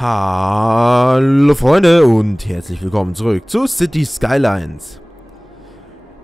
Hallo Freunde und herzlich willkommen zurück zu City Skylines.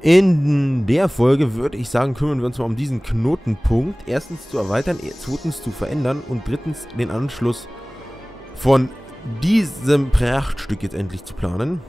In der Folge würde ich sagen, kümmern wir uns mal um diesen Knotenpunkt. Erstens zu erweitern, zweitens zu verändern und drittens den Anschluss von diesem Prachtstück jetzt endlich zu planen.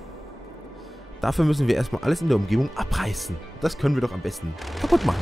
Dafür müssen wir erstmal alles in der Umgebung abreißen. Das können wir doch am besten kaputt machen.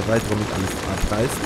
Weiter mit alles abreißen.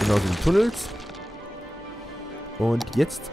Genauso die Tunnels. Und jetzt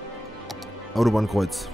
Autobahnkreuz.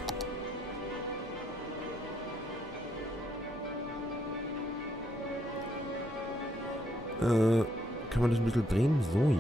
Äh, kann man das ein bisschen drehen? So.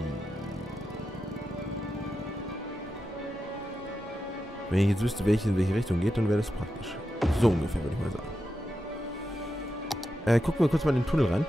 Wenn ich jetzt wüsste, welche in welche Richtung geht, dann wäre das praktisch. So ungefähr, würde ich mal sagen. Äh, gucken wir kurz mal in den Tunnel rein.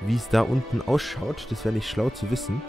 Wie es da unten ausschaut. Das wäre nicht schlau zu wissen.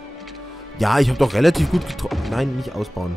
Ja, ich habe doch relativ gut getroffen. Nein, nicht ausbauen.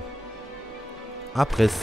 Abriss.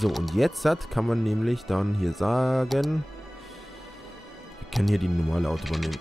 So, und jetzt hat, kann man nämlich dann hier sagen... Wir können hier die normale Autobahn nehmen.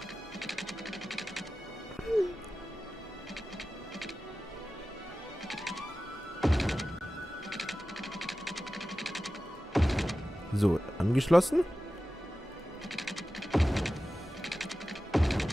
Angeschlossen.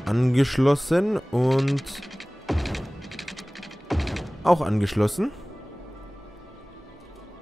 Angeschlossen und auch angeschlossen.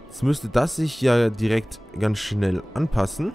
Jetzt müsste das sich ja direkt ganz schnell anpassen.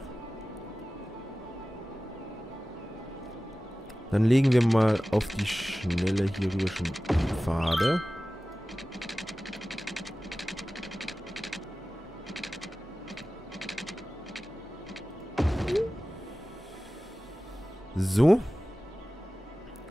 Dann legen wir mal auf die Schnelle hier rüber schon Pfade. So.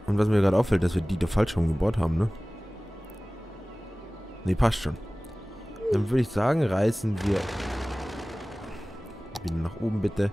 Und was mir gerade auffällt, dass wir die da falsch rumgebaut haben, ne? Ne, passt schon. Dann würde ich sagen, reißen wir wieder nach oben bitte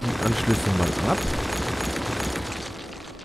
die Anschlüsse mal ab.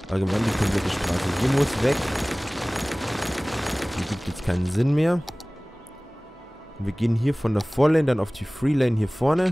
Allgemein die komplette Straße hier muss weg. Die gibt jetzt keinen Sinn mehr. Wir gehen hier von der Vorlane dann auf die Freelane hier vorne.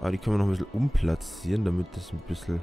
Ah, die können wir noch ein bisschen umplatzieren, damit das ein bisschen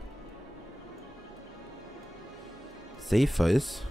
safer ist.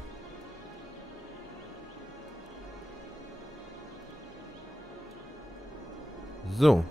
So.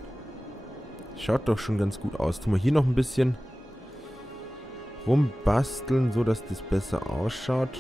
Schaut doch schon ganz gut aus. Tun wir hier noch ein bisschen rumbasteln, so dass das besser ausschaut.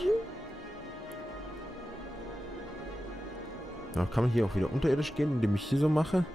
Ja, kann man hier auch wieder unterirdisch gehen, indem ich hier so mache.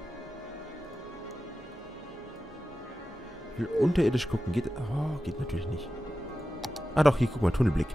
Will unterirdisch gucken. Geht, oh, geht natürlich nicht. Ah doch, hier, guck mal, Tunnelblick.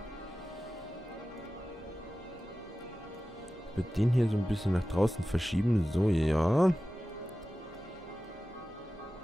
Ich würde den hier so ein bisschen nach draußen verschieben. So, ja.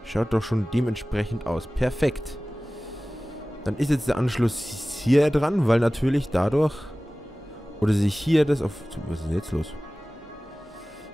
Schaut doch schon dementsprechend aus. Perfekt. Dann ist jetzt der Anschluss hier dran, weil natürlich dadurch... Oder sich hier das auf... Was ist denn jetzt los?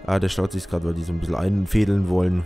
Ah, der staut sich gerade, weil die so ein bisschen einfädeln wollen.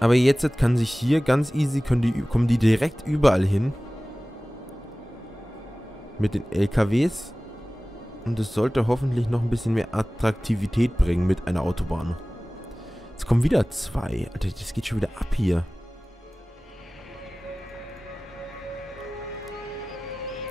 Aber jetzt kann sich hier ganz easy, können die, kommen die direkt überall hin. Mit den LKWs. Und es sollte hoffentlich noch ein bisschen mehr Attraktivität bringen mit einer Autobahn. Jetzt kommen wieder zwei. Alter, das geht schon wieder ab hier.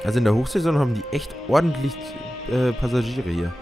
Also in der Hochsaison haben die echt ordentlich äh, Passagiere hier.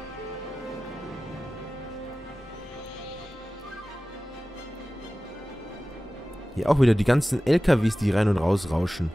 Hier auch wieder die ganzen LKWs, die rein und raus rauschen.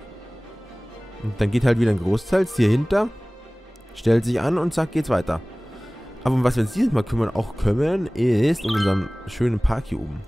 Und dann geht halt wieder ein Großteil hier hinter, stellt sich an und zack, geht's weiter. Aber um was wir uns dieses Mal kümmern, auch kümmern, ist um unseren schönen Park hier oben.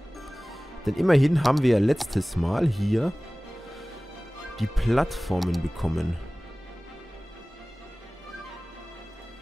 Denn immerhin haben wir ja letztes Mal hier die Plattformen bekommen.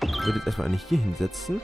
Ich würde jetzt erstmal eine hier hinsetzen.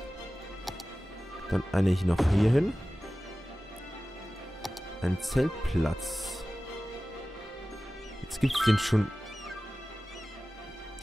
Dann eine hier noch hier hin. Ein Zeltplatz. Jetzt gibt es den schon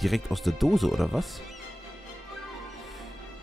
direkt aus der Dose, oder was?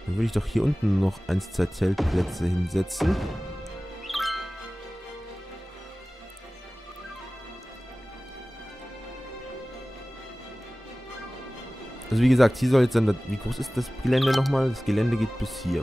Dann würde ich doch hier unten noch ein, zwei Zeltplätze hinsetzen. Also wie gesagt, hier soll jetzt dann... Wie groß ist das Gelände nochmal? Das Gelände geht bis hier.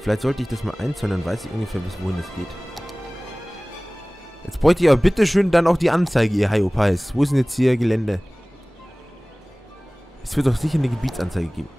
Vielleicht sollte ich das mal einzäunen, dann weiß ich ungefähr, bis wohin es geht. Jetzt bräuchte ich aber bitteschön dann auch die Anzeige, ihr Hayopais. Wo ist denn jetzt hier Gelände? Es wird doch sicher eine Gebietsanzeige geben.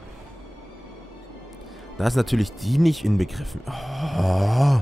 Da ist natürlich die nicht inbegriffen. Oh.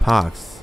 Parks.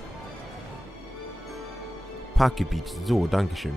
Parkgebiet. So, Dankeschön.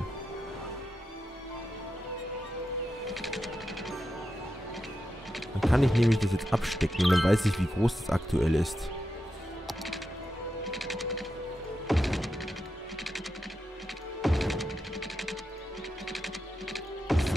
Dann kann ich nämlich das jetzt abstecken und dann weiß ich, wie groß das aktuell ist.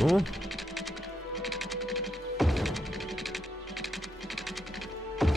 So.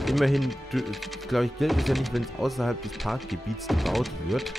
Immerhin, glaube ich, gilt es ja nicht, wenn es außerhalb des Parkgebiets gebaut wird.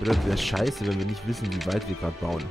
Bedeutet wäre scheiße, wenn wir nicht wissen, wie weit wir gerade bauen.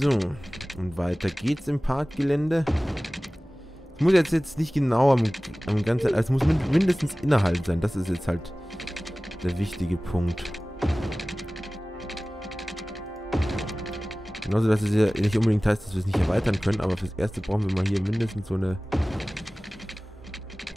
So, und weiter geht's im Parkgelände. Es muss jetzt, jetzt nicht genau am, am ganzen... Also es muss mindestens innerhalb sein. Das ist jetzt halt der wichtige Punkt. Genauso, dass es ja nicht unbedingt heißt, dass wir es nicht erweitern können, aber fürs Erste brauchen wir mal hier mindestens so eine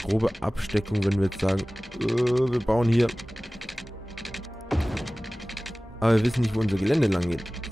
grobe Absteckung, wenn wir jetzt sagen, äh, wir bauen hier. Aber wir wissen nicht, wo unser Gelände lang geht.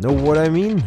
Know what I mean?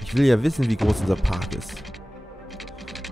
Ich will ja wissen, wie groß unser Park ist.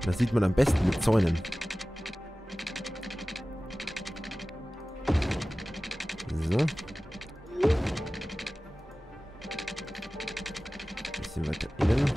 Das sieht man am besten mit Zäunen. So. Bisschen weiter innen.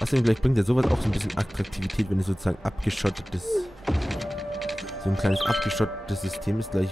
Außerdem, vielleicht bringt ja sowas auch so ein bisschen Attraktivität, wenn es sozusagen abgeschottetes so ein kleines abgeschottetes System ist. Gleich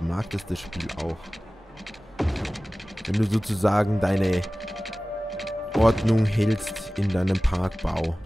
mag das das Spiel auch. Wenn du sozusagen deine Ordnung hältst in deinem Parkbau.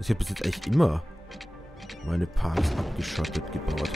Ich habe bis jetzt eigentlich immer meine Parks abgeschottet gebaut.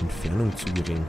Entfernung zu gering.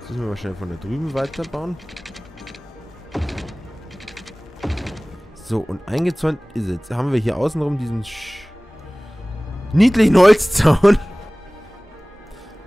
Jetzt müssen wir wahrscheinlich von da drüben weiterbauen. So, und eingezäunt ist. Jetzt haben wir hier außenrum diesen niedlichen Holzzaun.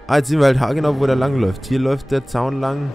Ah, jetzt sehen wir halt haargenau, wo der lang läuft. Hier läuft der Zaun lang.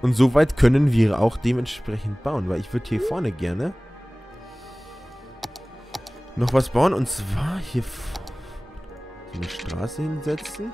Und so weit können wir auch dementsprechend bauen. Weil ich würde hier vorne gerne noch was bauen. Und zwar hier so eine Straße hinsetzen.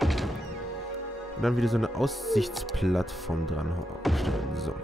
Und dann wieder so eine Aussichtsplattform dran stellen. So.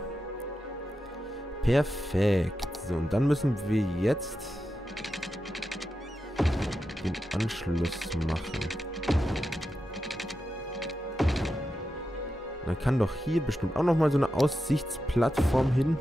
Perfekt. So, und dann müssen wir jetzt den Anschluss machen. Dann kann doch hier bestimmt auch nochmal so eine Aussichtsplattform hin.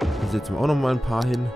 Hier setzen wir auch nochmal ein paar hin.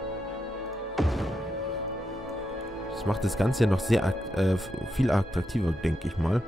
Das macht das Ganze ja noch sehr äh, viel attraktiver, denke ich mal.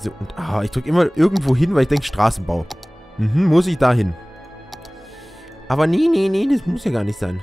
So, und ah, ich drücke immer irgendwo hin, weil ich denke Straßenbau. Mhm, muss ich da hin. Aber nee, nee, nee, das muss ja gar nicht sein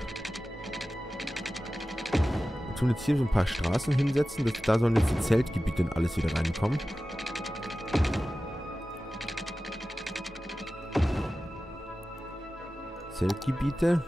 tun jetzt hier so ein paar Straßen hinsetzen. Das, da sollen jetzt die Zeltgebiete und alles wieder reinkommen. Zeltgebiete.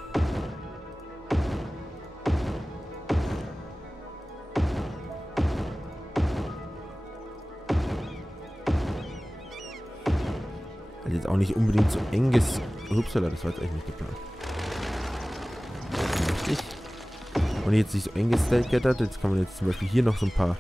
Also jetzt auch nicht unbedingt so enges... Upsala, das war jetzt eigentlich nicht geplant. Und jetzt nicht so eng gestackert. Jetzt kann man jetzt zum Beispiel hier noch so ein paar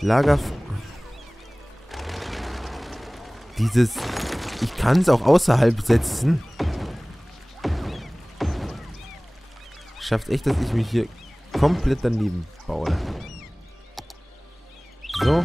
Lager... Dieses... Ich kann es auch außerhalb setzen. Schafft echt, dass ich mich hier komplett daneben baue. So.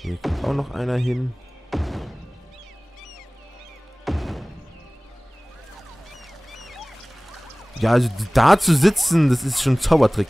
Hier kommt auch noch einer hin. Ja, also da zu sitzen, das ist schon ein Zaubertrick.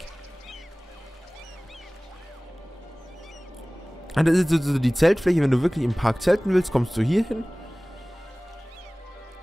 Ah, das ist so die Zeltfläche, wenn du wirklich im Park zelten willst, kommst du hier hin.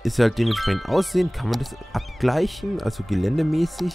Ist halt dementsprechend aussehen. Kann man das abgleichen? Also geländemäßig.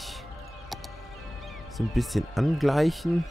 So ein bisschen angleichen.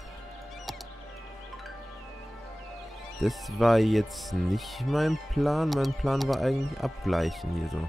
Das war jetzt nicht mein Plan. Mein Plan war eigentlich abgleichen hier so.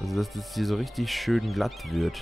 Also, dass das hier so richtig schön glatt wird.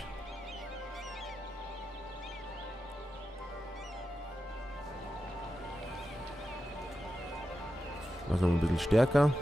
Mach noch ein bisschen stärker.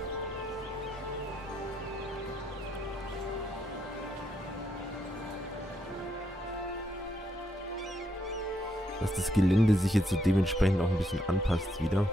Dass das Gelände sich jetzt so dementsprechend auch ein bisschen anpasst wieder.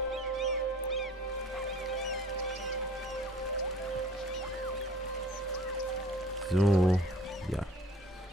So. Ja.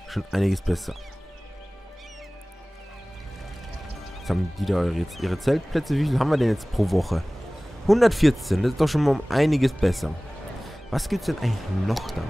Schon einiges besser. Jetzt haben die da jetzt ihre Zeltplätze. Wie viel haben wir denn jetzt pro Woche? 114. Das ist doch schon mal um einiges besser. Was gibt es denn eigentlich noch da?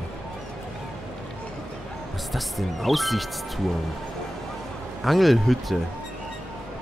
Was ist das denn? Aussichtsturm. Angelhütte.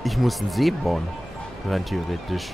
Ich muss einen See bauen. Rein theoretisch.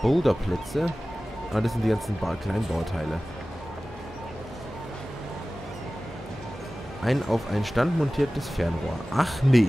Boulderplätze. Ah, das sind die ganzen ba Kleinbauteile. Ein auf einen Stand montiertes Fernrohr. Ach nee,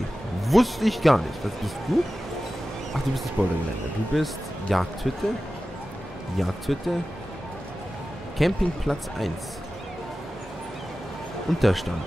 wusste ich gar nicht. Was bist du? Ach, du bist das Bouldergelände. Du bist Jagdhütte. Jagdhütte. Campingplatz 1. Unterstand.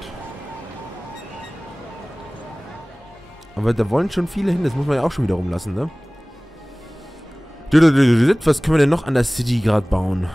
Aber da wollen schon viele hin. Das muss man ja auch schon wieder rumlassen, ne? Was können wir denn noch an der City gerade bauen?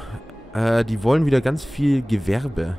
Äh, die wollen wieder ganz viel Gewerbe.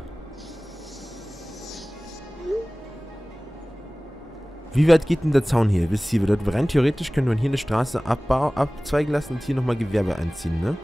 Wie weit geht denn der Zaun hier? Bis hier wieder. Rein theoretisch könnte man hier eine Straße abbau abzweigen lassen und hier nochmal Gewerbe einziehen, ne?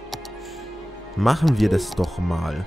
Machen wir das doch mal.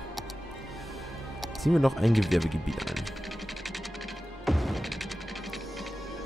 Ziehen wir noch ein Gewerbegebiet ein.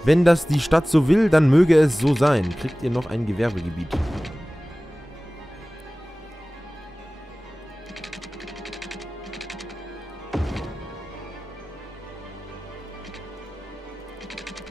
Wenn das die Stadt so will, dann möge es so sein. Kriegt ihr noch ein Gewerbegebiet.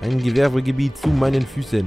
Ein Gewerbegebiet zu meinen Füßen.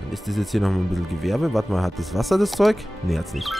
Dann ist das jetzt hier noch mal ein bisschen Gewerbe. Warte mal, hat das Wasser das Zeug? Ne, hat's nicht.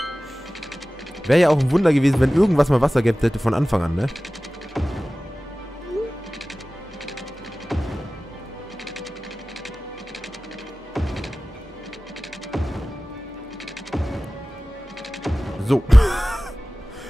Wäre ja auch ein Wunder gewesen, wenn irgendwas mal Wasser gehabt hätte von Anfang an, ne?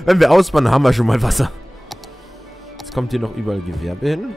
Wenn wir ausbannen, haben wir schon mal Wasser. Jetzt kommt hier noch überall Gewerbe hin.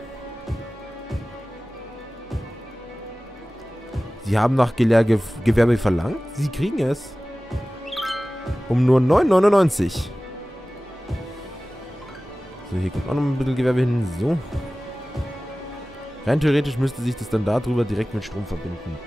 Sie haben nach Gelehr Gewerbe verlangt. Sie kriegen es. Um nur 9,99. So, hier kommt auch noch ein bisschen Gewerbe hin. So. Rein theoretisch müsste sich das dann darüber direkt mit Strom verbinden.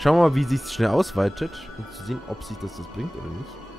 Schauen wir mal, wie sich es schnell ausweitet, um zu sehen, ob sich das das bringt oder nicht.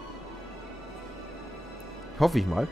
Hoffe ich mal.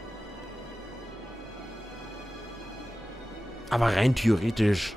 Aber rein theoretisch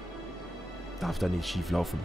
darf da nicht schief laufen.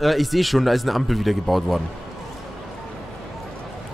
Äh, ich sehe schon, da ist eine Ampel wieder gebaut worden.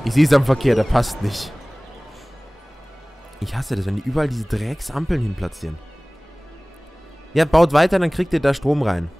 Ich sehe es am Verkehr, der passt nicht. Ich hasse das, wenn die überall diese Drecksampeln hin platzieren. Ja, baut weiter, dann kriegt ihr da Strom rein.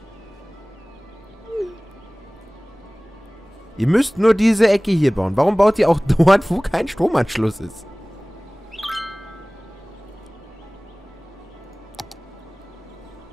Ihr müsst nur diese Ecke hier bauen. Warum baut ihr auch dort, wo kein Stromanschluss ist?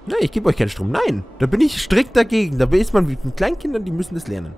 Nein, ich gebe euch keinen Strom. Nein, da bin ich strikt dagegen. Da ist man mit Kleinkindern, die müssen das lernen.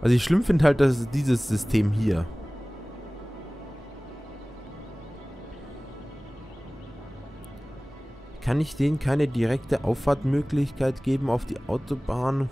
Was ich schlimm finde halt, dass dieses System hier. Kann ich denen keine direkte Auffahrtmöglichkeit geben auf die Autobahn?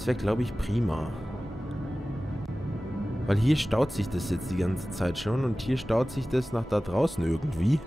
Das wäre, glaube ich, prima. Weil hier staut sich das jetzt die ganze Zeit schon und hier staut sich das nach da draußen irgendwie.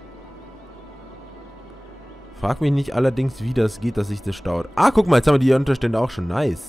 Frag mich nicht allerdings, wie das geht, dass sich das staut. Ah, guck mal, jetzt haben wir die Unterstände auch schon. Nice.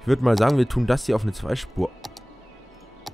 Ich würde mal sagen, wir tun das hier auf eine Zweispur.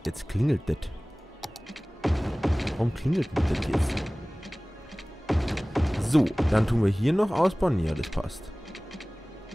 Jetzt klingelt das. Warum klingelt das jetzt? So, dann tun wir hier noch ausbauen. Ja, das passt.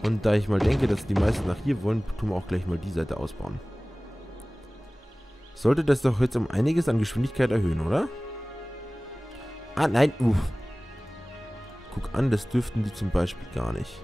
Und da ich mal denke, dass die meisten nach hier wollen, tun wir auch gleich mal die Seite ausbauen. Sollte das doch jetzt um einiges an Geschwindigkeit erhöhen, oder? Ah, nein. Uff. Guck an, das dürften die zum Beispiel gar nicht.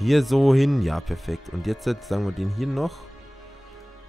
Hier so hin. Ja, perfekt. Und jetzt, sagen wir den hier noch,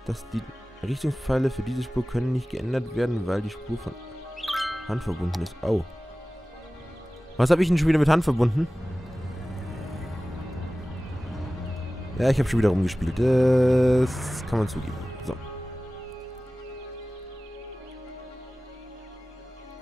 dass die Richtungspfeile für diese Spur können nicht geändert werden, weil die Spur von Hand verbunden ist. Oh. Was habe ich denn schon wieder mit Hand verbunden? Ja, ich habe schon wieder rumgespielt. Das kann man zugeben. So.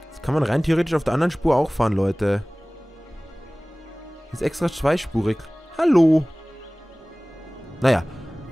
Jetzt kann man rein theoretisch auf der anderen Spur auch fahren, Leute. Ist extra zweispurig. Hallo. Naja.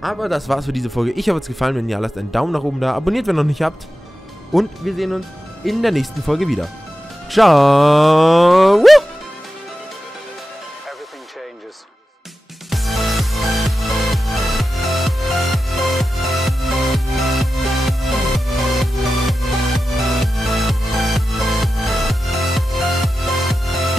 Aber das war's für diese Folge. Ich hoffe, es gefallen. Wenn ja, lasst einen Daumen nach oben da. Abonniert, wenn ihr noch nicht habt. Und wir sehen uns in der nächsten Folge wieder. Ciao.